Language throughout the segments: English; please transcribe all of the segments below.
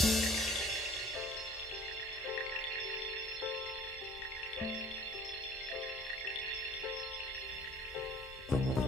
thank you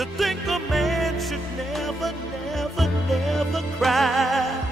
to think a man should never, never, never cry.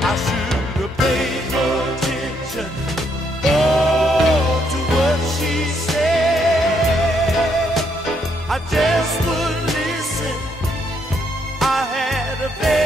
I should have paid more attention, oh, to what she said. I just would listen. I had a baby.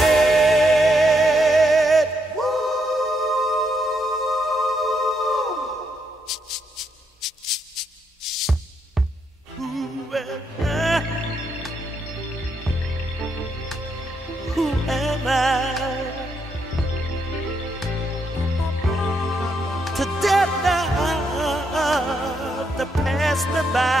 pass me by.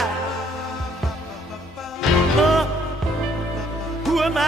Uh, who am I?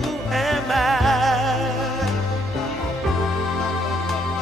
Who am I?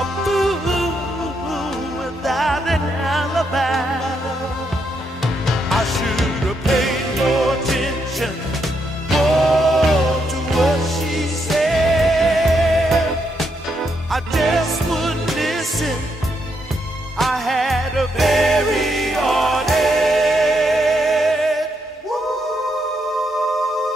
A fool without an alibi.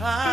I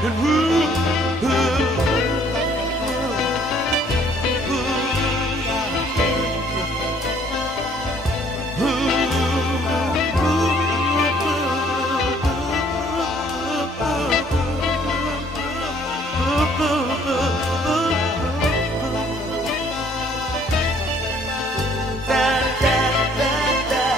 and we